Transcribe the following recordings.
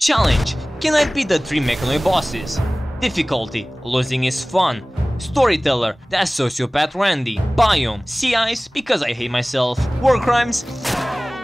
Challenge, can I beat the 3 Mechanoid bosses? Difficulty, losing is fun. Storyteller, that's Sociopath Randy. Biome, Sea Ice, because I hate myself. War crimes,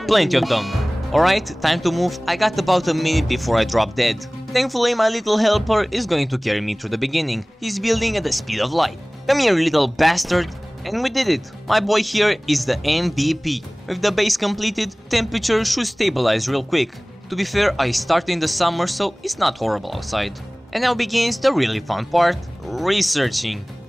plenty of them. Alright, time to move, I got about a minute before I drop dead. Thankfully my little helper is going to carry me through the beginning. He's building at the speed of light. Come here little bastard. And we did it. My boy here is the MVP. With the base completed, temperature should stabilize real quick. To be fair, I started in the summer so it's not horrible outside. And now begins the really fun part, researching.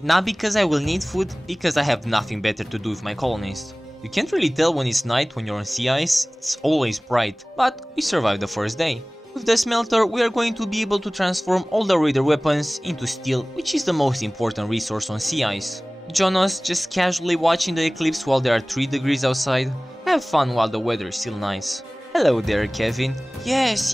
Not because I will need food, because I have nothing better to do with my colonists. You can't really tell when it's night when you're on sea ice, it's always bright, but we survived the first day. With the smelter, we are going to be able to transform all the raider weapons into steel, which is the most important resource on sea ice. Jonas just casually watching the eclipse while there are 3 degrees outside. Have fun while the weather is still nice. Hello there, Kevin. Yes,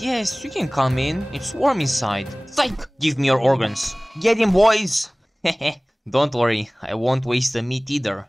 yes, you can come in. It's warm inside. Psych! Give me your organs. Get in, boys! Don't worry, I won't waste the meat either.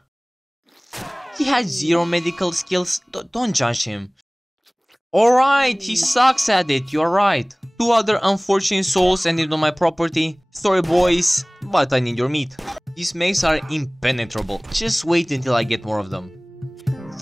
He has zero medical skills, D don't judge him. Alright, he sucks at it, you're right. Two other unfortunate souls ended on my property. Sorry boys, but I need your meat. These mechs are impenetrable, just wait until I get more of them.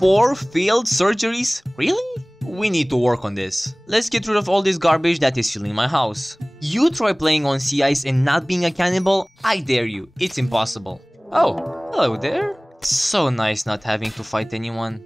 Four failed surgeries? Really? We need to work on this. Let's get rid of all this garbage that is filling my house. You try playing on sea ice and not being a cannibal? I dare you, it's impossible. Oh, hello there. so nice not having to fight anyone.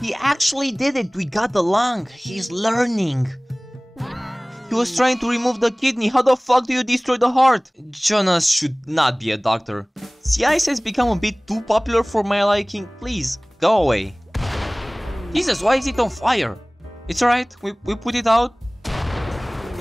He actually did it, we got the lung. He's learning. He was trying to remove the kidney, how the fuck do you destroy the heart? Jonas should not be a doctor. Sea ice has become a bit too popular for my liking, please, go away. Jesus, why is it on fire? It's alright, we, we put it out.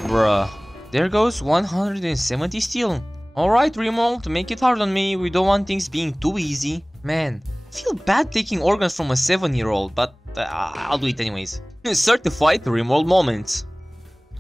Bruh. There goes 170 steel. Alright, RimWorld, make it hard on me, we don't want things being too easy. Man, I feel bad taking organs from a 7 year old, but uh, I'll do it anyways. Certified RimWorld moments.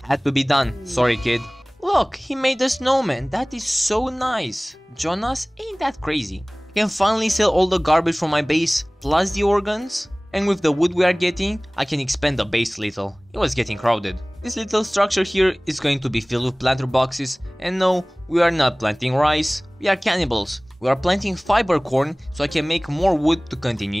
Had to be done, sorry kid. Look, he made a snowman, that is so nice. Jonas, ain't that crazy. Can finally sell all the garbage from my base, plus the organs. And with the wood we are getting, I can expand the base a little. It was getting crowded. This little structure here is going to be filled with planter boxes. And no, we are not planting rice, we are cannibals. We are planting fiber corn so I can make more wood to continue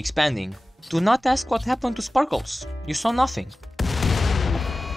expanding. Do not ask what happened to Sparkles. You saw nothing.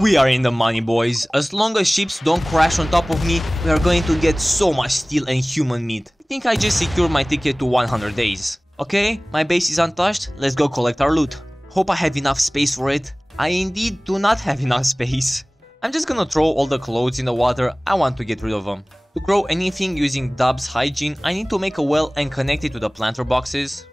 We are in the money boys. As long as ships don't crash on top of me, we are going to get so much steel and human meat. I think I just secured my ticket to 100 days. Okay, my base is untouched, let's go collect our loot. Hope I have enough space for it. I indeed do not have enough space. I'm just gonna throw all the clothes in the water, I want to get rid of them. To grow anything using Dub's hygiene, I need to make a well and connect it to the planter boxes.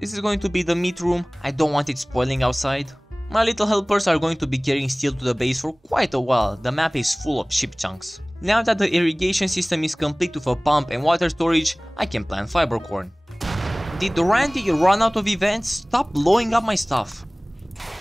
This is going to be the meat room, I don't want it spoiling outside. My little helpers are going to be carrying steel to the base for quite a while, the map is full of ship chunks. Now that the irrigation system is complete with a pump and water storage, I can plant fiber corn. Did Randy run out of events? Stop blowing up my stuff.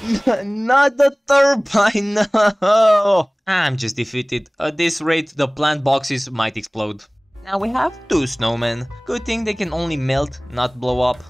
Not the turbine, no! I'm just defeated. At this rate, the plant boxes might explode. Now we have two snowmen. Good thing they can only melt, not blow up.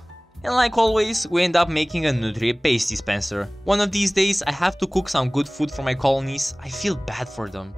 And like always, we end up making a nutrient paste dispenser. One of these days, I have to cook some good food for my colonies. I feel bad for them.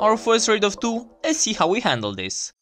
Our first raid of two, let's see how we handle this.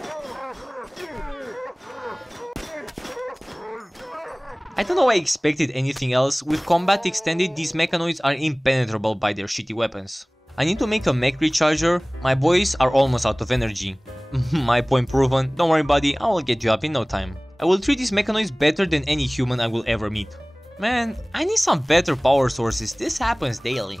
I don't know I expected anything else, with combat extended these mechanoids are impenetrable by their shitty weapons. I need to make a mech recharger, my boys are almost out of energy. my point proven, don't worry buddy, I will get you up in no time. I will treat these mechanoids better than any human I will ever meet. Man, I need some better power sources, this happens daily.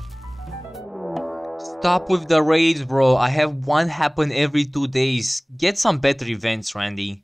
Stop with the raids bro, I have one happen every two days. Get some better events Randy.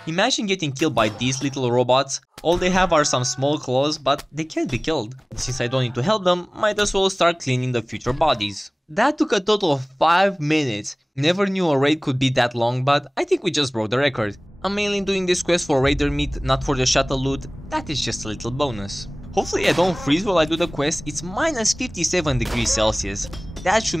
Imagine getting killed by these little robots. All they have are some small claws, but they can't be killed. Since I don't need to help them, might as well start cleaning the future bodies. That took a total of 5 minutes. Never knew a raid could be that long, but I think we just broke the record. I'm mainly doing this quest for raider meat, not for the shuttle loot, that is just a little bonus. Hopefully I don't freeze while I do the quest, it's minus 57 degrees Celsius. That should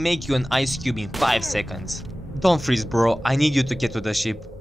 make you an ice cube in 5 seconds. Don't freeze bro, I need you to get to the ship.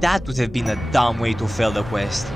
That would have been a dumb way to fail the quest.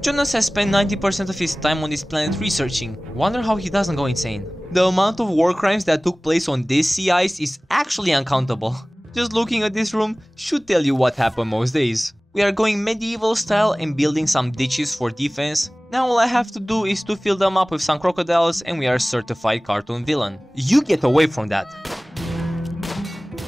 Jonas has spent 90% of his time on this planet researching. Wonder how he doesn't go insane. The amount of war crimes that took place on this sea ice is actually uncountable. Just looking at this room should tell you what happened most days. We are going medieval style and building some ditches for defense. Now all I have to do is to fill them up with some crocodiles and we are certified cartoon villain. You get away from that.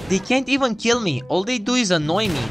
They can't even kill me, all they do is annoy me.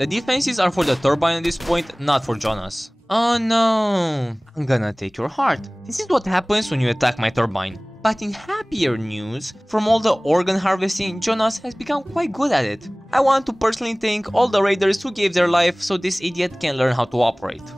The defenses are for the turbine at this point, not for Jonas. Oh no, I'm gonna take your heart. This is what happens when you attack my turbine. But in happier news, from all the organ harvesting, Jonas has become quite good at it. I want to personally thank all the raiders who gave their life so this idiot can learn how to operate.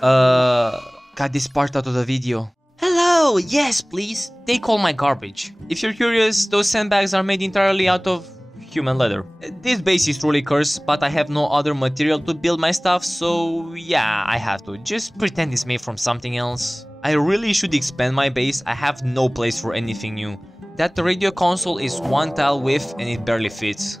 Uh, cut this part out of the video. Hello, yes please, take all my garbage. If you're curious, those sandbags are made entirely out of human leather. This base is truly cursed, but I have no other material to build my stuff, so yeah, I have to. Just pretend it's made from something else. I really should expand my base, I have no place for anything new. That radio console is one tile width and it barely fits.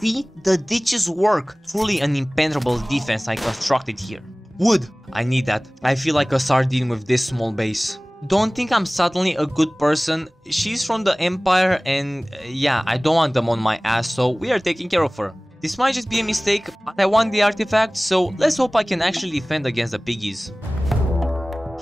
See, the ditches work, truly an impenetrable defense I constructed here. Wood, I need that. I feel like a sardine with this small base. Don't think I'm suddenly a good person, she's from the Empire and uh, yeah, I don't want them on my ass so we are taking care of her. This might just be a mistake, but I want the artifact so let's hope I can actually defend against the piggies.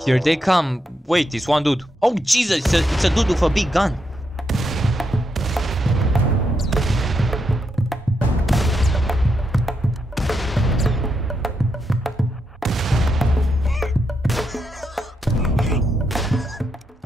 Here they come. Wait, it's one dude. Oh Jesus, it's a, it's a dude with a big gun.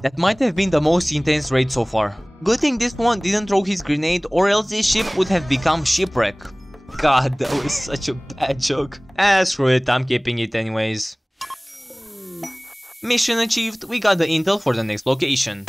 That might have been the most intense raid so far. Good thing this one didn't throw his grenade or else this ship would have become shipwreck. God, that was such a bad joke. Ah, screw it, I'm keeping it anyways. Mission achieved, we got the intel for the next location.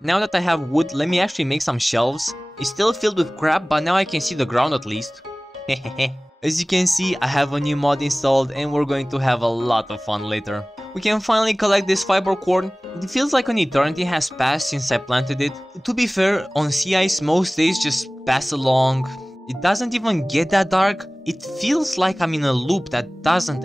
Now that I have wood, let me actually make some shelves. It's still filled with crap, but now I can see the ground at least. As you can see, I have a new mod installed and we're going to have a lot of fun later. We can finally collect this fiber corn. It feels like an eternity has passed since I planted it. To be fair, on sea ice most days just pass along. It doesn't even get that dark. It feels like I'm in a loop that doesn't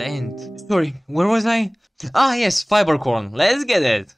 end. Sorry, where was I? Ah yes, fiber corn, let's get it!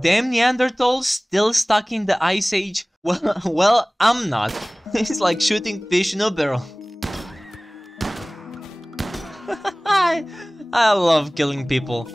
Damn Neanderthals still stuck in the Ice Age? Well, well, I'm not. it's like shooting fish in a barrel. I, love killing people.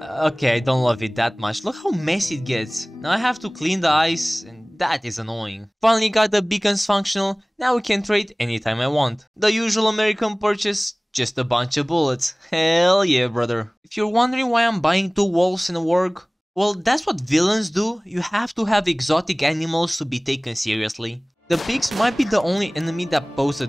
Okay, I don't love it that much. Look how messy it gets. Now I have to clean the ice and that is annoying. Finally got the beacons functional, now we can trade anytime I want. The usual American purchase, just a bunch of bullets. Hell yeah, brother. If you're wondering why I'm buying two wolves and a warg, well, that's what villains do. You have to have exotic animals to be taken seriously. The pigs might be the only enemy that pose a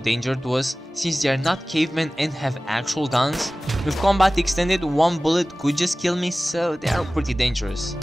danger to us, since they are not cavemen and have actual guns. With combat extended, one bullet could just kill me, so they are pretty dangerous.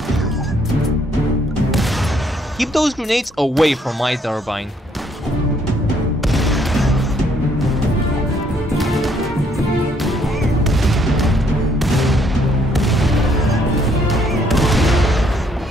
Keep those grenades away from my turbine.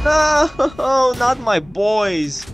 No, not my boys.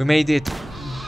We made it,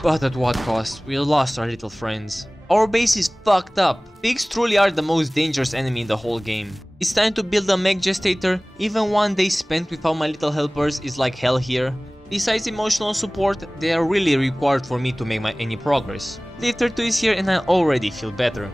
but at what cost? We lost our little friends. Our base is fucked up. Pigs truly are the most dangerous enemy in the whole game. It's time to build a mech gestator. Even one day spent without my little helpers is like hell here. Besides emotional support, they are really required for me to make my any progress. Lifter 2 is here and I already feel better.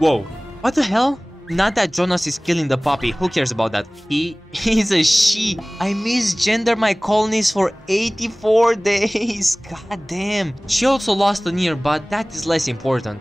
Whoa, what the hell? Not that Jonas is killing the puppy, who cares about that? He is a she. I misgender my colonies for 84 days. God damn. She also lost an ear, but that is less important.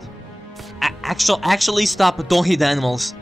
A actual, actually stop, don't hit animals.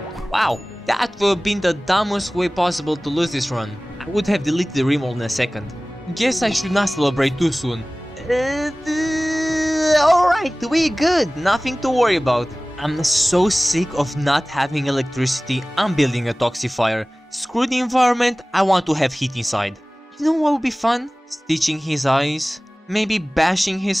Wow, that would have been the dumbest way possible to lose this run. I would have deleted the RimWorld in a second. Guess I should not celebrate too soon. Uh, uh, Alright, we good, nothing to worry about. I'm so sick of not having electricity, I'm building a toxifier. Screw the environment, I want to have heat inside. You know what would be fun? Stitching his eyes, maybe bashing his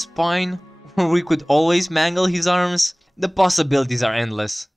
spine, we could always mangle his arms. The possibilities are endless.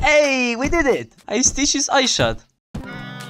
Hey, we did it! I stitched his eye shut.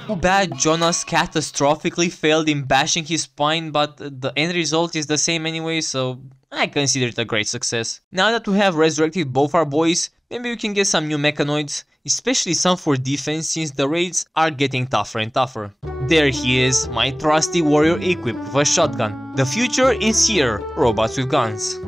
Too bad Jonas catastrophically failed in bashing his spine, but the end result is the same anyway, so I consider it a great success. Now that we have resurrected both our boys, maybe we can get some new mechanoids, especially some for defense since the raids are getting tougher and tougher. There he is, my trusty warrior equipped with a shotgun. The future is here, robots with guns.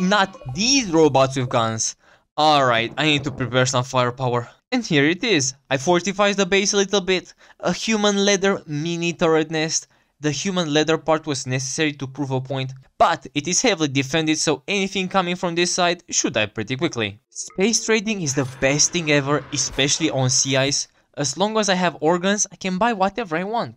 Not these robots with guns. Alright, I need to prepare some firepower. And here it is. I fortified the base a little bit. A human leather mini turret nest. The human leather part was necessary to prove a point, but it is heavily defended so anything coming from this side should die pretty quickly. Space trading is the best thing ever, especially on sea ice. As long as I have organs, I can buy whatever I want.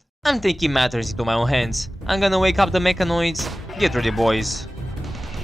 I'm taking matters into my own hands. I'm gonna wake up the mechanoids. Get ready boys.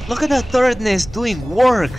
Look at that turret nest doing work!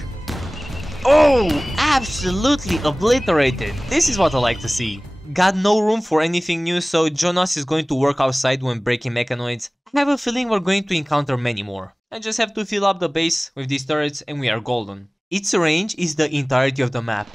Oh, absolutely obliterated. This is what I like to see. Got no room for anything new, so Jonas is going to work outside when breaking mechanoids. I have a feeling we're going to encounter many more. I just have to fill up the base with these turrets and we are golden. Its range is the entirety of the map.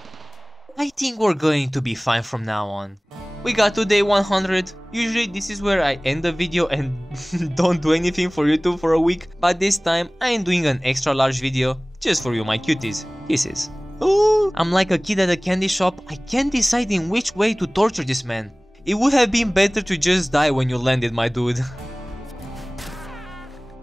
I think we're going to be fine from now on. We got to day 100. Usually this is where I end the video and don't do anything for YouTube for a week, but this time I am doing an extra large video just for you my cuties. Kisses. I'm like a kid at a candy shop, I can't decide in which way to torture this man. It would have been better to just die when you landed my dude.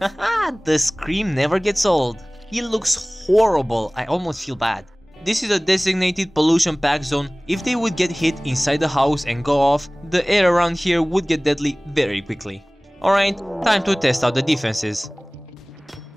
Haha, the scream never gets old. He looks horrible, I almost feel bad. This is a designated pollution pack zone. If they would get hit inside the house and go off, the air around here would get deadly very quickly. Alright, time to test out the defenses.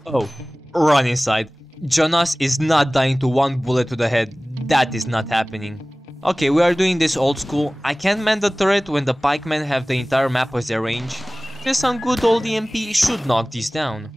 Oh, run inside. Jonas is not dying to one bullet to the head. That is not happening. Okay, we are doing this old school. I can't man the turret when the pikemen have the entire map as their range. Just some good old EMP should knock these down.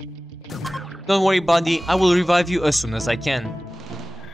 Don't worry buddy, I will revive you as soon as I can.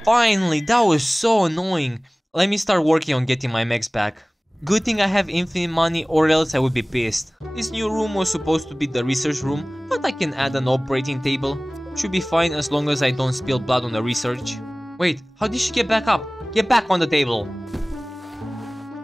Finally, that was so annoying. Let me start working on getting my mechs back. Good thing I have infinite money or else I would be pissed. This new room was supposed to be the research room, but I can add an operating table. Should be fine as long as I don't spill blood on the research. Wait, how did she get back up? Get back on the table.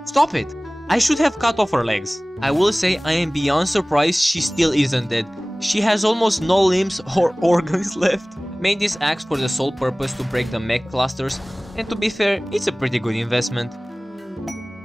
Stop it! I should have cut off her legs. I will say I am beyond surprised she still isn't dead. She has almost no limbs or organs left. Made this axe for the sole purpose to break the mech clusters and to be fair, it's a pretty good investment.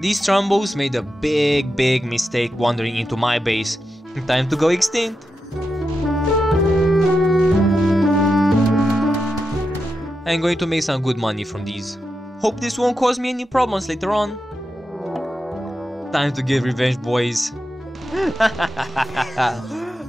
These Thrumbos made a big big mistake wandering into my base. Time to go extinct. I'm going to make some good money from these. Hope this won't cause me any problems later on. Time to get revenge, boys.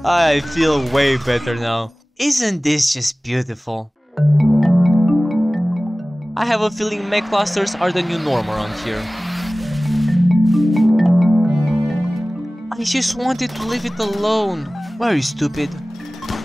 I feel way better now. Isn't this just beautiful? I have a feeling mech clusters are the new norm around here. I just wanted to leave it alone. Very stupid.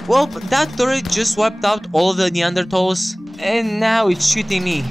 Well, that turret just wiped out all the Neanderthals and now it's shooting me.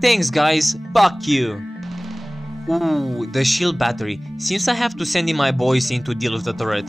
Thanks guys, fuck you. Ooh, the shield battery. Seems I have to send in my boys in to deal with the turret.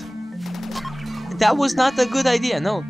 That was not a good idea, no.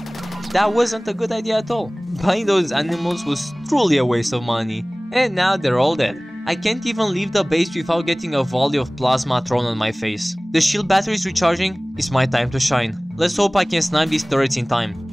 That wasn't a good idea at all. Buying those animals was truly a waste of money. And now they're all dead. I can't even leave the base without getting a volley of plasma thrown on my face. The shield battery is recharging, it's my time to shine. Let's hope I can snipe these turrets in time.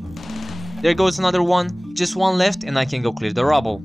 There goes another one, just one left and I can go clear the rubble.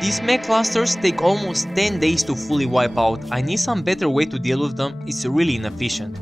These mech clusters take almost 10 days to fully wipe out, I need some better way to deal with them, it's really inefficient.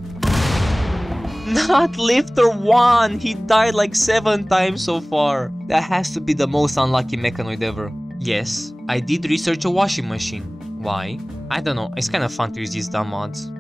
Not Lifter 1! He died like 7 times so far. That has to be the most unlucky mechanoid ever. Yes, I did research a washing machine. Why? I don't know, it's kinda fun to use these dumb mods.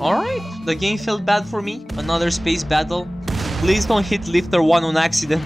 Alright, the game felt bad for me, another space battle, Please don't hit lifter 1 on accident.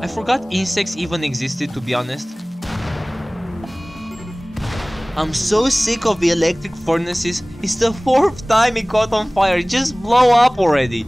I forgot insects even existed to be honest. I'm so sick of the electric furnaces, it's the fourth time it caught on fire, just blow up already.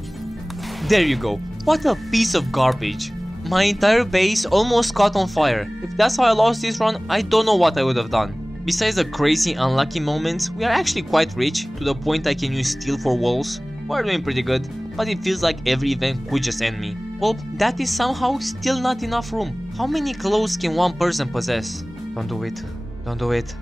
There you go, what a piece of garbage. My entire base almost caught on fire. If that's how I lost this run, I don't know what I would have done. Besides the crazy unlucky moments, we are actually quite rich, to the point I can use steel for walls. We're doing pretty good but it feels like every event could just end me. Well, that is somehow still not enough room. How many clothes can one person possess? Don't do it. Don't do it.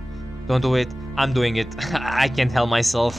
Don't do it. I'm doing it. I can't help myself.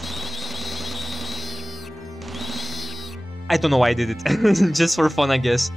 I don't know why I did it. Just for fun, I guess.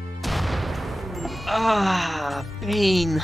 Ah, pain.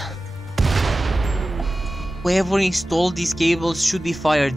Whoever installed these cables should be fired.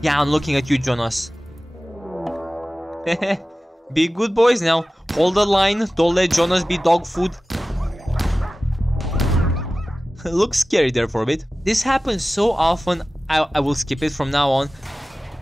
Yeah, I'm looking at you, Jonas. be good boys now. Hold the line. Don't let Jonas be dog food. Looks scary there for a bit. This happens so often, I, I will skip it from now on.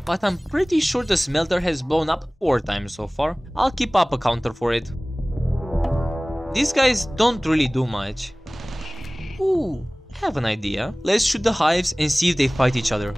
But I'm pretty sure the smelter has blown up 4 times so far. I'll keep up a counter for it. These guys don't really do much. Ooh, have an idea. Let's shoot the hives and see if they fight each other.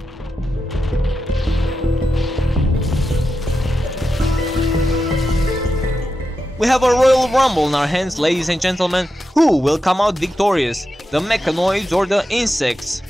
We have a Royal Rumble in our hands, ladies and gentlemen. Who will come out victorious? The mechanoids or the insects?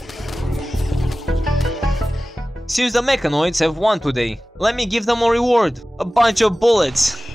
Since the mechanoids have won today, let me give them a reward. A bunch of bullets.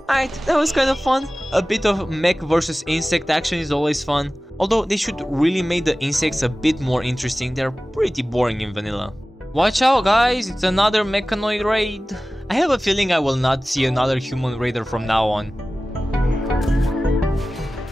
Alright, that was kind of fun. A bit of mech versus insect action is always fun. Although they should really make the insects a bit more interesting, they're pretty boring in vanilla. Watch out guys, it's another mechanoid raid. I have a feeling I will not see another human raider from now on.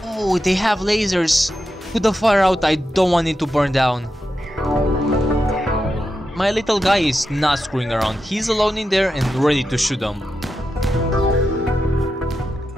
Oh, they have lasers. Put the fire out, I don't want it to burn down. My little guy is not screwing around, he's alone in there and ready to shoot them.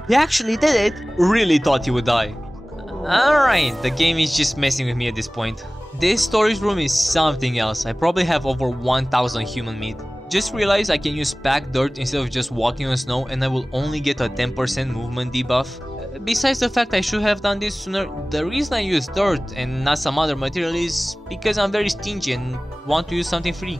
He actually did it! Really thought he would die. Alright, the game is just messing with me at this point. This storage room is something else, I probably have over 1000 human meat. Just realized I can use packed dirt instead of just walking on snow and I will only get a 10% movement debuff. Uh, besides the fact I should have done this sooner, the reason I use dirt and not some other material is because I'm very stingy and want to use something free.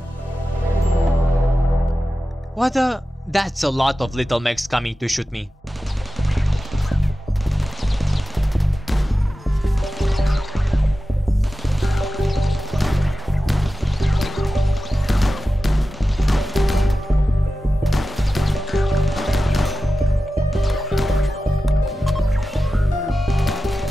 What the? That's a lot of little mechs coming to shoot me.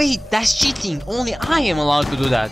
Wait, that's cheating. Only I am allowed to do that.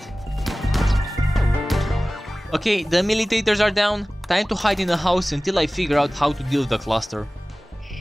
Okay, the militators are down. Time to hide in the house until I figure out how to deal with the cluster.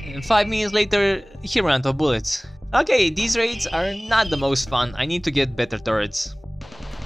And 5 minutes later, he ran out of bullets. Okay, these raids are not the most fun. I need to get better turrets.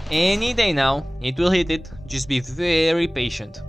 Any day now, it will hit it. Just be very patient.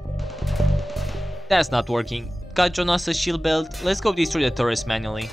That's not working. Got Jonas a shield belt. Let's go destroy the turrets manually.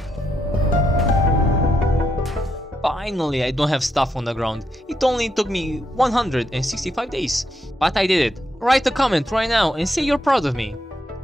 Finally, I don't have stuff on the ground. It only took me 165 days. But I did it. Write a comment right now and say you're proud of me.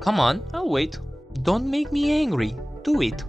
Come on, I'll wait. Don't make me angry. Do it.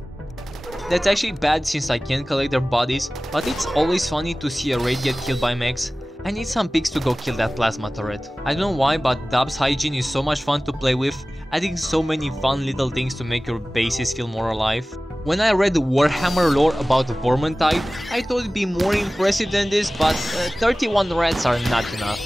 That's actually bad since I can't collect their bodies, but it's always funny to see a raid get killed by mechs. I need some pigs to go kill that plasma turret. I don't know why, but Dub's hygiene is so much fun to play with, adding so many fun little things to make your bases feel more alive. When I read the Warhammer lore about Vermintide, I thought it'd be more impressive than this, but uh, 31 rats are not enough.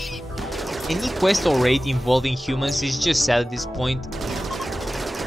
Any quest or raid involving humans is just sad at this point.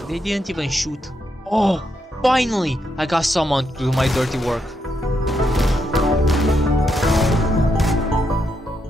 They didn't even shoot. Oh, finally! I got someone to do my dirty work.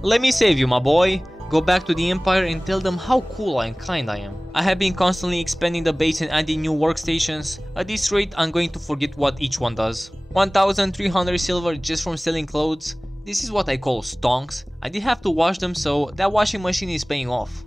Let me save you, my boy. Go back to the Empire and tell them how cool and kind I am. I have been constantly expanding the base and adding new workstations. At this rate, I'm going to forget what each one does. 1300 silver just from selling clothes. This is what I call stonks. I did have to wash them so that washing machine is paying off.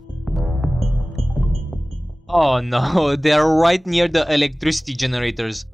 Oh no, they are right near the electricity generators.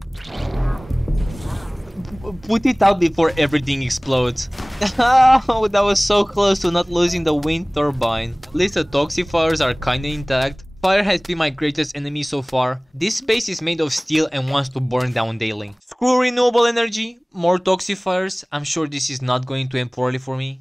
Put it out before everything explodes. oh, that was so close to not losing the wind turbine. At least the toxifiers are kinda intact. Fire has been my greatest enemy so far. This base is made of steel and wants to burn down daily. Screw renewable energy, more toxifiers. I'm sure this is not going to end poorly for me.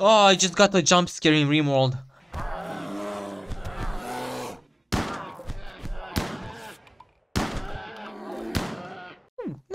Oh, I just got a jump scare in Rimworld.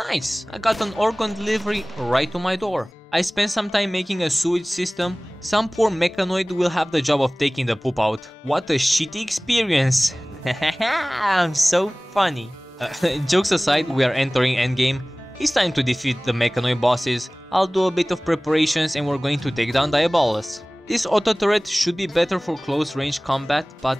Nice! I got an organ delivery right to my door. I spent some time making a sewage system. Some poor mechanoid will have the job of taking the poop out. What a shitty experience! I'm so funny. Uh, jokes aside, we are entering endgame. It's time to defeat the Mechanoid bosses. I'll do a bit of preparations and we're going to take down Diabolus. This auto turret should be better for close range combat, but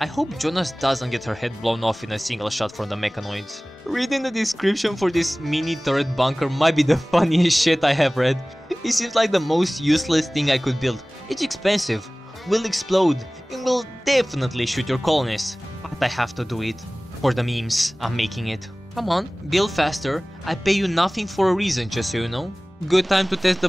I hope Jonas doesn't get her head blown off in a single shot from the Mechanoids. Reading the description for this mini turret bunker might be the funniest shit I have read. It seems like the most useless thing I could build. It's expensive, will explode, and will definitely shoot your colonists. But I have to do it. For the memes, I'm making it. Come on, build faster. I pay you nothing for a reason, just so you know. Good time to test the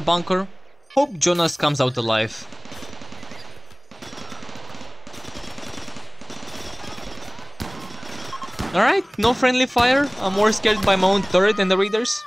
bunker. Hope Jonas comes out alive. Alright, no friendly fire, I'm more scared by my own turret than the raiders.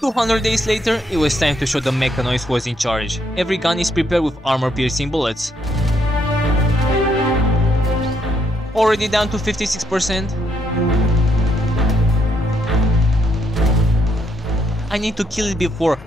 200 days later, it was time to show the Mechanoids who was in charge. Every gun is prepared with armor-piercing bullets. Already down to 56%. I need to kill it before...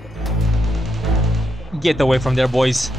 Get away from there, boys.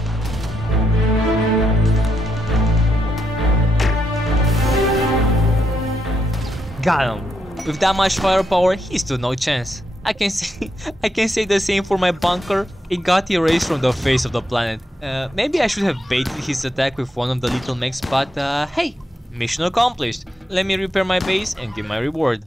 Got him. With that much firepower, he stood no chance. I can say I can say the same for my bunker. It got erased from the face of the planet. Uh, maybe I should have baited his attack with one of the little mechs, but uh, hey, mission accomplished. Let me repair my base and get my reward.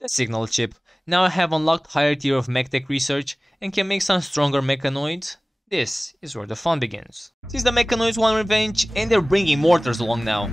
The signal chip. Now I have unlocked higher tier of mech-tech research and can make some stronger mechanoids. This is where the fun begins. Since the mechanoids want revenge and they're bringing mortars along now.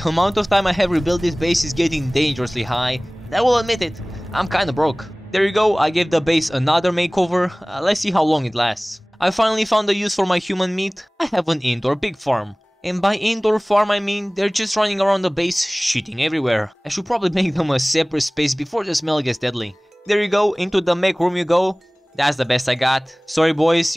The amount of time I have rebuilt this base is getting dangerously high. I will admit it, I'm kinda broke. There you go, I gave the base another makeover, uh, let's see how long it lasts. I finally found a use for my human meat, I have an indoor pig farm. And by indoor farm I mean they're just running around the base, shitting everywhere. I should probably make them a separate space before the smell gets deadly. There you go, into the mech room you go. That's the best I got. Sorry boys,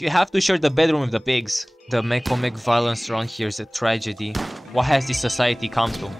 you have to share the bedroom with the pigs. The mech-on-mech violence around here is a tragedy. What has this society come to?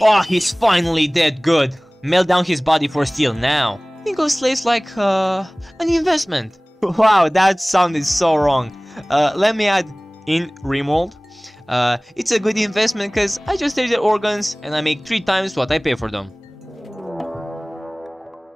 Oh, he's finally dead, good. Melt down his body for steel now. Think of slaves like, uh, an investment. wow, that sounded so wrong. Uh, let me add, in RimWorld. Uh, it's a good investment because I just take their organs and I make three times what I pay for them.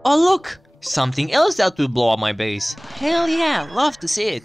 Oh look, something else that will blow up my base. Hell yeah, love to see it.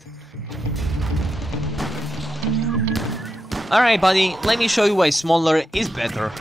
Alright buddy, let me show you why smaller is better.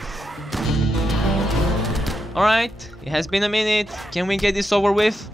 Alright, it has been a minute, can we get this over with?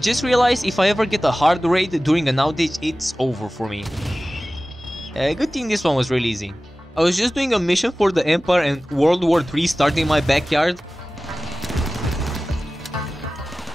Just realized if I ever get a hard raid during an outage, it's over for me. Uh, good thing this one was really easy. I was just doing a mission for the Empire and World War 3 starting in my backyard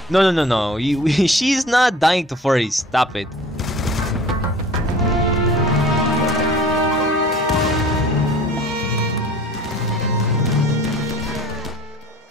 no, no, no, no. You, she's not dying to furry. Stop it.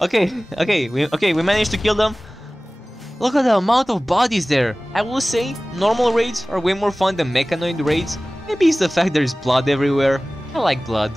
Okay, okay, we, okay, we managed to kill them. Look at the amount of bodies there. I will say, normal raids are way more fun than mechanoid raids. Maybe it's the fact there's blood everywhere. I like blood.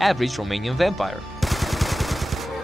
Average Romanian vampire.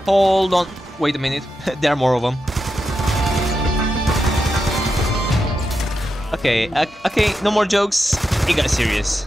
Hold on. Wait a minute. there are more of them. Okay, okay, no more jokes. It got serious.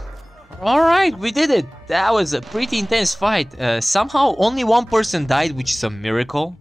Alright, we did it. That was a pretty intense fight. Uh, somehow only one person died, which is a miracle.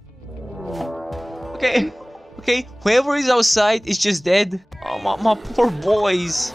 Okay, okay, whoever is outside is just dead. Oh, my, my poor boys.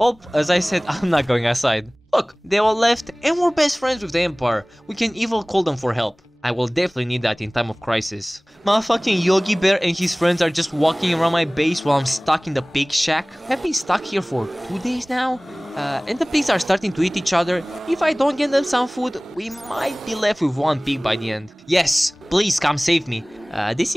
Oh, as I said, I'm not going outside. Look, they all left and we're best friends with the Empire. We can even call them for help. I will definitely need that in time of crisis. Motherfucking Yogi Bear and his friends are just walking around my base while I'm stuck in the pig shack. I've been stuck here for two days now. Uh, and the pigs are starting to eat each other. If I don't get them some food, we might be left with one pig by the end. Yes, please come save me. Uh, this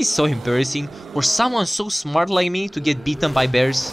is so embarrassing for someone so smart like me to get beaten by bears.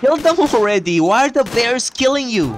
Kill them already! Why are the bears killing you?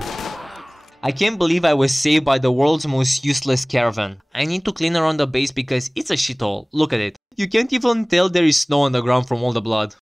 I can't believe I was saved by the world's most useless caravan. I need to clean around the base because it's a shithole. Look at it. You can't even tell there is snow on the ground from all the blood.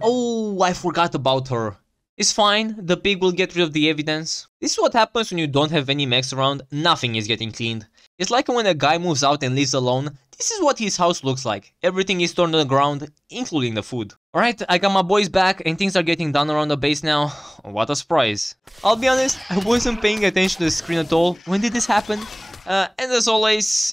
Oh, I forgot about her. It's fine, the pig will get rid of the evidence. This is what happens when you don't have any mechs around, nothing is getting cleaned. It's like when a guy moves out and lives alone, this is what his house looks like. Everything is turned on the ground, including the food. Alright, I got my boys back and things are getting done around the base now. What a surprise. I'll be honest, I wasn't paying attention to the screen at all. When did this happen? Uh, and as always,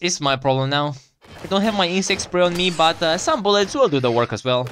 it's my problem now. I don't have my insect spray on me, but uh, some bullets will do the work as well.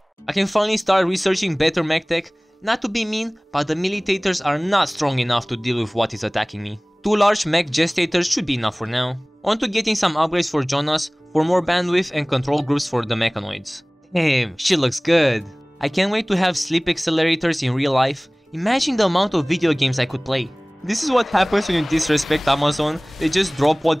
I can finally start researching better mech tech. Not to be mean, but the militators are not strong enough to deal with what is attacking me. Two large mech gestators should be enough for now. On to getting some upgrades for Jonas, for more bandwidth and control groups for the mechanoids. Damn, she looks good. I can't wait to have sleep accelerators in real life. Imagine the amount of video games I could play. This is what happens when you disrespect Amazon, they just drop one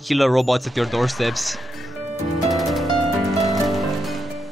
killer robots at your doorsteps.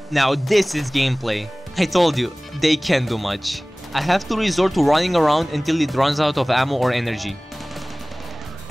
Now this is gameplay. I told you, they can't do much. I have to resort to running around until it runs out of ammo or energy.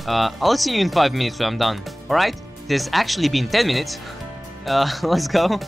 Uh, I'll see you in 5 minutes when I'm done, alright? There's actually been 10 minutes. Uh, let's go.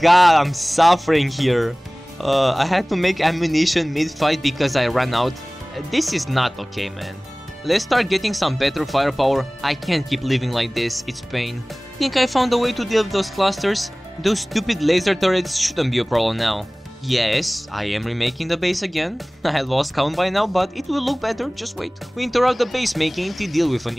God, I'm suffering here. Uh, I had to make ammunition mid-fight because I ran out. Uh, this is not okay, man. Let's start getting some better firepower. I can't keep living like this, it's pain. Think I found a way to deal with those clusters? Those stupid laser turrets shouldn't be a problem now. Yes, I am remaking the base again. I had lost count by now, but it will look better, just wait. We interrupt the base making to deal with an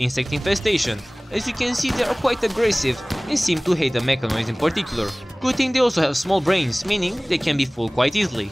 insect infestation. As you can see, they are quite aggressive and seem to hate the mechanoids in particular. Good thing they also have small brains, meaning they can be fooled quite easily.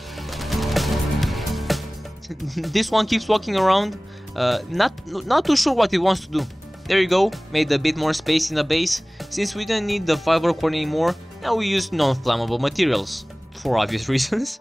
this one keeps walking around, uh, not, not too sure what it wants to do. There you go, made a bit more space in the base. Since we don't need the fiber corn anymore, now we use non-flammable materials for obvious reasons.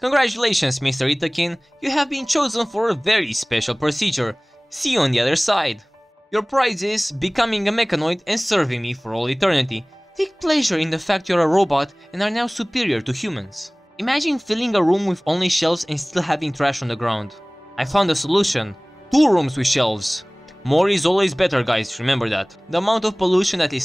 Congratulations, Mr. Itakin, you have been chosen for a very special procedure. See you on the other side. Your prize is becoming a mechanoid and serving me for all eternity. Take pleasure in the fact you're a robot and are now superior to humans. Imagine filling a room with only shelves and still having trash on the ground. I found a solution. Two rooms with shelves. More is always better guys, remember that. The amount of pollution that is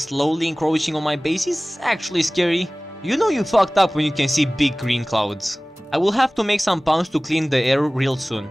slowly encroaching on my base is actually scary. You know you fucked up when you can see big green clouds. I will have to make some pounds to clean the air real soon.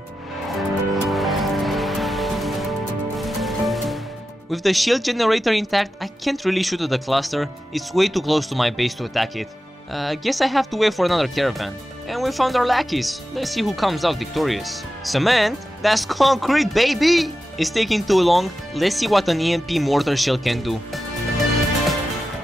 With the shield generator intact, I can't really shoot at the cluster, it's way too close to my base to attack it. Uh, guess I have to wait for another caravan. And we found our lackeys, let's see who comes out victorious. Cement? That's concrete baby! It's taking too long, let's see what an EMP mortar shell can do.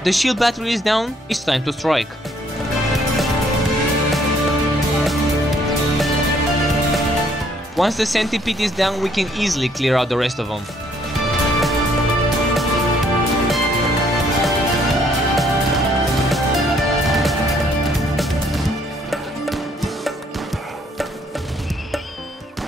The shield battery is down, it's time to strike. Once the centipede is down, we can easily clear out the rest of them.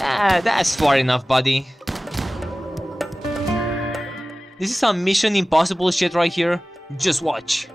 Ah, that's far enough, buddy. This is some Mission Impossible shit right here. Just watch.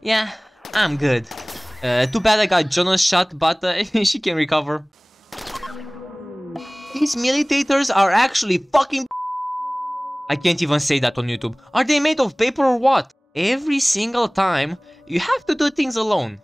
Yeah, I'm good. Uh, too bad I got Jonas shot, but uh, she can recover. These militators are actually fucking I can't even say that on YouTube. Are they made of paper or what? Every single time, you have to do things alone.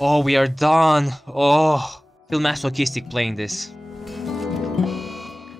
Oh, we are done. Oh, feel masochistic playing this.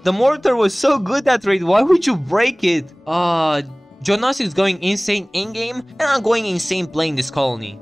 The mortar was so good that raid, why would you break it? Uh, Jonas is going insane in-game, and I'm going insane playing this colony.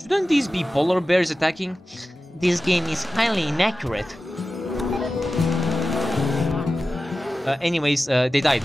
Shouldn't these be polar bears attacking? This game is highly inaccurate. Uh, anyways, uh, they died.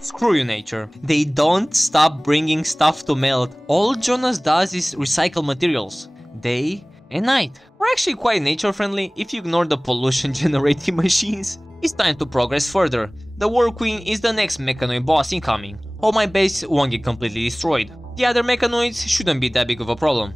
Screw you, nature. They don't stop bringing stuff to melt. All Jonas does is recycle materials. Day and night. We're actually quite nature friendly if you ignore the pollution generating machines. It's time to progress further. The War Queen is the next mechanoid boss incoming. All my base won't get completely destroyed. The other mechanoids shouldn't be that big of a problem.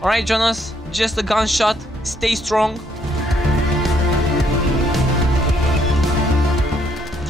Alright Jonas, just a gunshot, stay strong,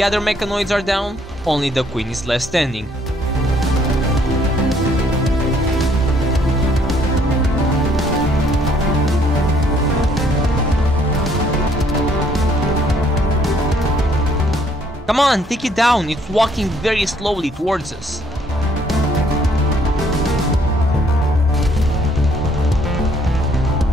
the other mechanoids are down, only the queen is left standing. Come on, take it down, it's walking very slowly towards us.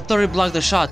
The turret blocked the shot.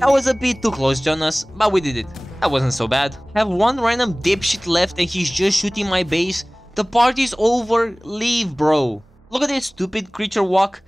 That was a bit too close, Jonas, but we did it. That wasn't so bad. Have one random dipshit left and he's just shooting my base. The party's over. Leave, bro. Look at this stupid creature walk.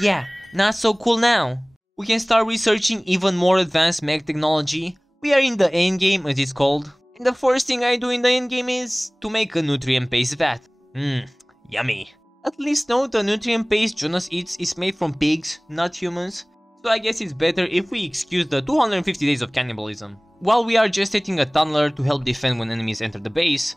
Yeah, not so cool now. We can start researching even more advanced mech technology. We are in the endgame as it's called. And the first thing I do in the endgame is to make a nutrient paste vat. Mmm, yummy. At least note the nutrient paste Jonas eats is made from pigs, not humans. So I guess it's better if we excuse the 250 days of cannibalism. While we are gestating a tunneler to help defend when enemies enter the base,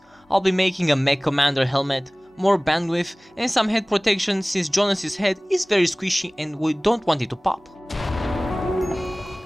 I'll be making a mech commander helmet, more bandwidth and some head protection since Jonas's head is very squishy and we don't want it to pop.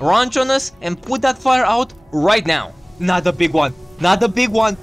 Run Jonas and put that fire out right now. Not the big one, not the big one.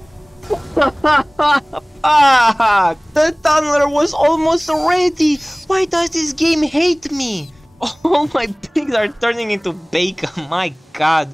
Ah, the tunneler was almost ready. Why does this game hate me? All my pigs are turning into bacon, my god.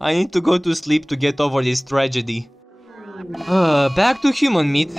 I need to go to sleep to get over this tragedy. Uh, back to human meat.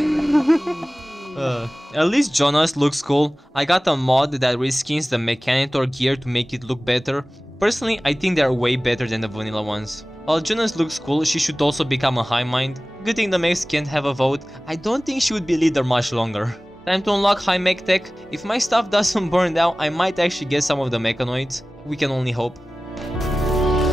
uh, at least Jonas looks cool. I got a mod that reskins the Mechanitor gear to make it look better. Personally, I think they're way better than the vanilla ones. While Jonas looks cool, she should also become a high mind. Good thing the mechs can't have a vote. I don't think she would be leader much longer. Time to unlock high mech tech. If my stuff doesn't burn down, I might actually get some of the mechanoids. We can only hope.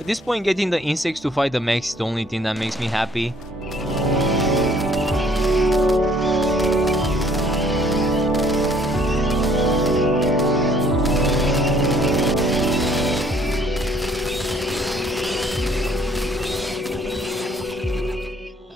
At this point, getting the insects to fight the mechs is the only thing that makes me happy.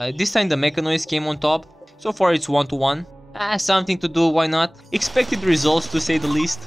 Uh, this time the mechanoids came on top, so far it's 1 to 1. Ah, something to do, why not? Expected results to say the least.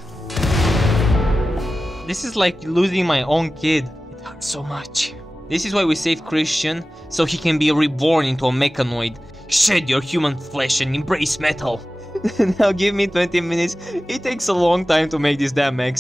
This is like losing my own kid. It hurts so much. This is why we save Christian, so he can be reborn into a mechanoid. Shed your human flesh and embrace metal. now give me 20 minutes. It takes a long time to make this damn. I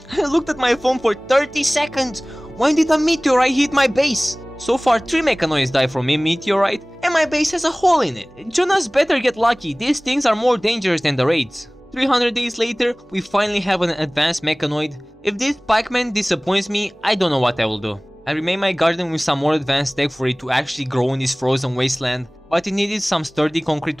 looked at my phone for 30 seconds. When did a meteorite hit my base? So far, 3 mechanoids died from a meteorite, and my base has a hole in it. Jonas better get lucky, these things are more dangerous than the raids. 300 days later, we finally have an advanced mechanoid. If this pikeman disappoints me, I don't know what I will do. I remade my garden with some more advanced tech for it to actually grow in this frozen wasteland, but it needed some sturdy concrete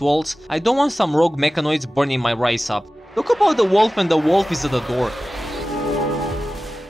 walls. I don't want some rogue mechanoids burning my rice up. Look about the wolf and the wolf is at the door.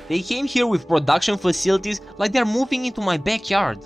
They came here with production facilities like they're moving into my backyard.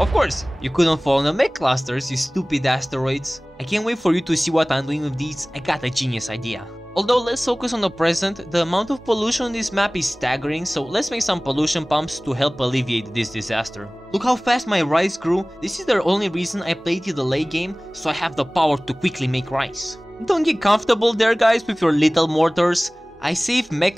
Of course, you couldn't fall on the mech clusters, you stupid asteroids. I can't wait for you to see what I'm doing with these, I got a genius idea. Although let's focus on the present, the amount of pollution on this map is staggering, so let's make some pollution pumps to help alleviate this disaster. Look how fast my rice grew, this is the only reason I played the late game, so I have the power to quickly make rice. Don't get comfortable there guys with your little mortars, I save mech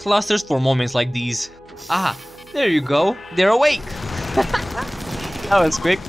clusters for moments like these. Ah, there you go, they're awake! that was quick.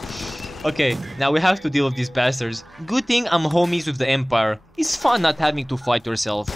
Okay, now we have to deal with these bastards. Good thing I'm homies with the Empire. It's fun not having to fight yourself.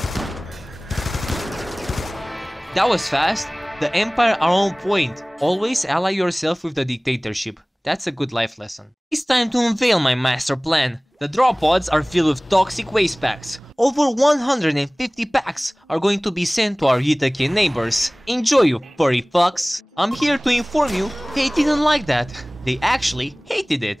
That was fast. The Empire are on point. Always ally yourself with the dictatorship. That's a good life lesson. It's time to unveil my master plan. The drop pods are filled with toxic waste packs. Over 150 packs are going to be sent to our Yttakin neighbors. Enjoy you furry fucks! I'm here to inform you, they didn't like that. They actually hated it.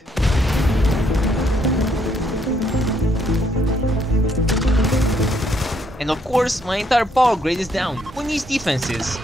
And of course, my entire power grade is down. Who needs defenses?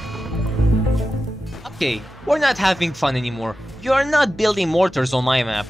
Okay, we're not having fun anymore. You are not building mortars on my map.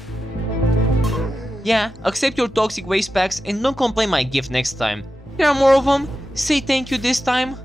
Yeah, accept your toxic waste packs and don't complain my gift next time. There are more of them, say thank you this time.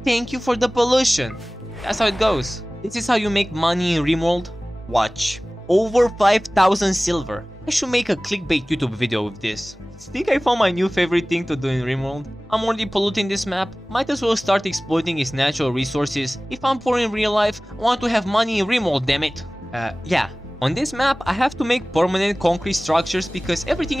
Thank you for the pollution. That's how it goes. This is how you make money in RimWorld. Watch. over 5000 silver. I should make a clickbait YouTube video with this. Think I found my new favorite thing to do in RimWorld? I'm already polluting this map, might as well start exploiting its natural resources. If I'm poor in real life, I want to have money in RimWorld, dammit. Uh, yeah. On this map, I have to make permanent concrete structures because everything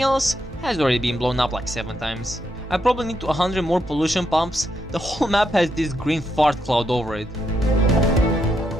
else has already been blown up like 7 times. I probably need 100 more pollution pumps. The whole map has this green fart cloud over it.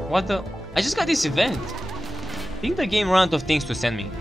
What the? I just got this event. I think the game ran out of things to send me.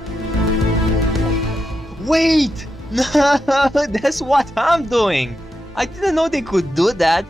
Wait! No, that's what I'm doing. I didn't know they could do that.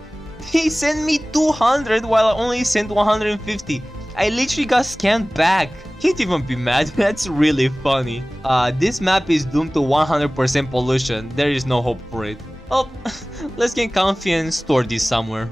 They sent me 200 while I only sent 150. I literally got scanned back. Can't even be mad, that's really funny. Uh, this map is doomed to 100% pollution. There is no hope for it. Oh, let's get comfy and store this somewhere.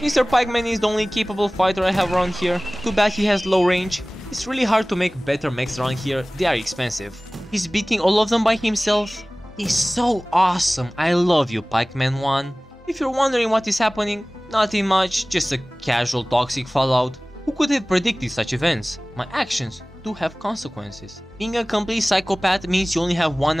Mr. Pikeman is the only capable fighter I have around here. Too bad he has low range. It's really hard to make better mechs around here, they are expensive. He's beating all of them by himself. He's so awesome, I love you Pikeman 1. If you're wondering what is happening, nothing much, just a casual toxic fallout. Who could have predicted such events? My actions do have consequences. Being a complete psychopath means you only have one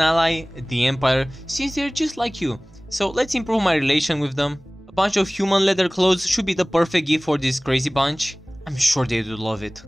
ally, the Empire, since they're just like you. So let's improve my relation with them. A bunch of human leather clothes should be the perfect gift for this crazy bunch. I'm sure they do love it.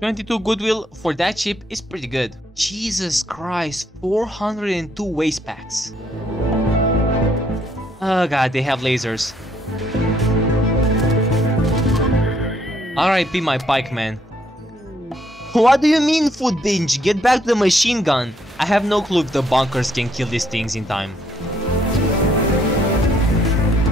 22 goodwill for that chip is pretty good. Jesus Christ, 402 waste packs. Oh god, they have lasers. RIP my pikeman. What do you mean, food binge? Get back to the machine gun. I have no clue if the bunkers can kill these things in time.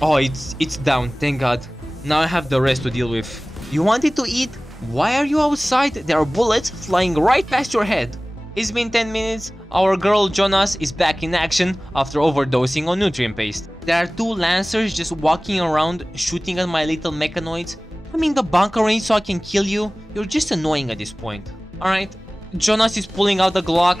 Oh, it's it's down, thank god. Now I have the rest to deal with. You wanted to eat? Why are you outside? There are bullets flying right past your head. It's been 10 minutes, our girl Jonas is back in action after overdosing on nutrient paste. There are two lancers just walking around shooting at my little mechanoids. I mean the bunker range so I can kill you, you're just annoying at this point. Alright, Jonas is pulling out the Glock,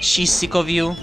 she's sick of you.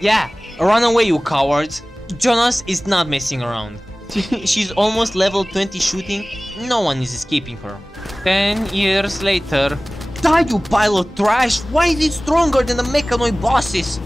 Yeah, run away you cowards. Jonas is not messing around. She's almost level 20 shooting, no one is escaping her. 10 years later. Die you pile of trash! Why is it stronger than the mechanoid bosses?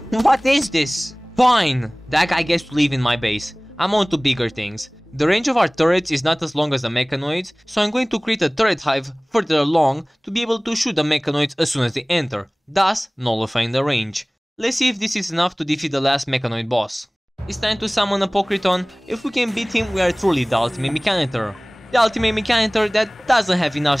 What is this? Fine, that guy gets to live in my base. I'm on to bigger things. The range of our turrets is not as long as the mechanoids, so I'm going to create a turret hive further along to be able to shoot the mechanoids as soon as they enter, thus nullifying the range. Let's see if this is enough to defeat the last mechanoid boss. It's time to summon Apocriton. If we can beat him, we are truly the ultimate Mechanitor. The ultimate Mechanitor that doesn't have enough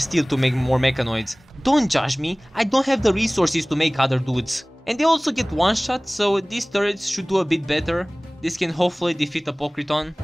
steel to make more mechanoids. Don't judge me, I don't have the resources to make other dudes. And they also get one shot, so these turrets should do a bit better. This can hopefully defeat Apocriton.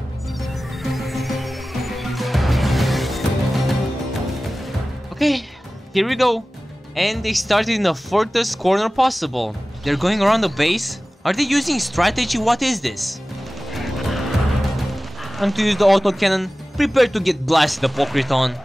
Okay, here we go. And they started in the furthest corner possible. They're going around the base, are they using strategy? What is this? Time to use the autocannon. Prepare to get blasted, Apocriton.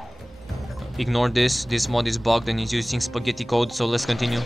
Ignore this. This mod is bugged and is using spaghetti code, so let's continue.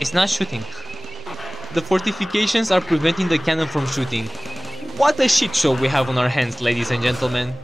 It's not shooting. The fortifications are preventing the cannon from shooting. What a shit show we have on our hands, ladies and gentlemen.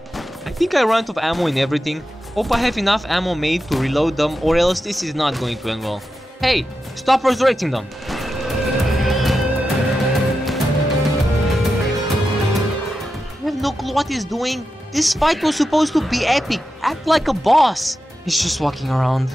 I think I ran out of ammo in everything. Hope I have enough ammo made to reload them or else this is not going to end well. Hey, stop resurrecting them. I have no clue what he's doing. This fight was supposed to be epic. Act like a boss. He's just walking around.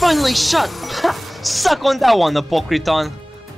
Finally shot. Suck on that one, Apocriton.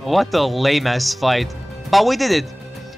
What a lame-ass fight. But we did it.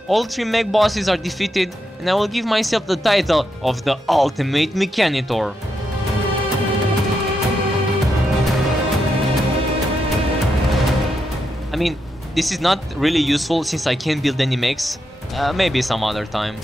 All three mech bosses are defeated, and I will give myself the title of the Ultimate Mechanitor. I mean, this is not really useful since I can't build any mechs. Uh, maybe some other time.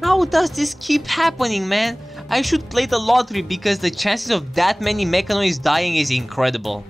How does this keep happening, man? I should play the lottery because the chances of that many mechanoids dying is incredible.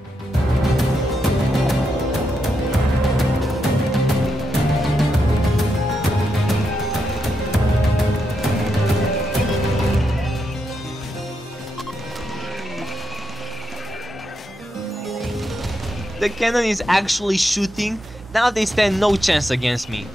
the cannon is actually shooting Now they stand no chance against me.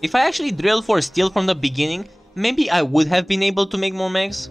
If I actually drilled for steel from the beginning, maybe I would have been able to make more mechs.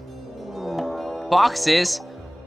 Foxes?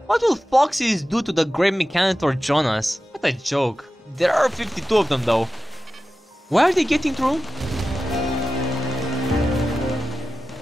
What will foxes do to the great Mechanitor Jonas? What a joke. There are 52 of them though. Why are they getting through?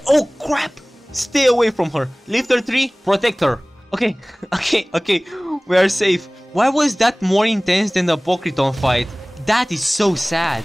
Oh crap! Stay away from her. Lifter 3, protect her. Okay, okay, okay. We are safe. Why was that more intense than the Apocriton fight? That is so sad.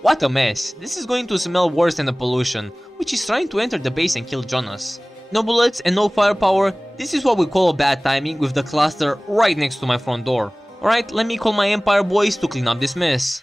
What a mess. This is going to smell worse than the pollution, which is trying to enter the base and kill Jonas. No bullets and no firepower, this is what we call a bad timing with the cluster right next to my front door. Alright, let me call my Empire boys to clean up this mess.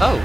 Oh.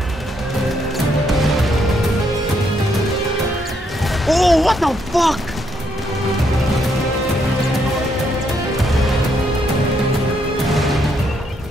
Oh, what the fuck?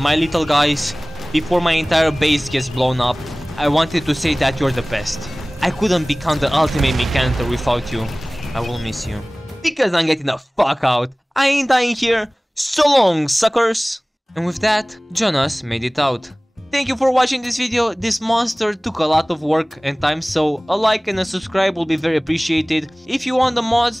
My little guys, before my entire base gets blown up, I wanted to say that you're the best. I couldn't become the ultimate mechanic without you. I will miss you. Because I'm getting the fuck out. I ain't dying here. So long, suckers! And with that, Jonas made it out. Thank you for watching this video. This monster took a lot of work and time, so a like and a subscribe will be very appreciated. If you want the mods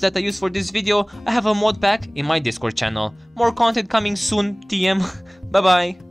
that I use for this video, I have a mod pack in my Discord channel. More content coming soon, TM. bye bye.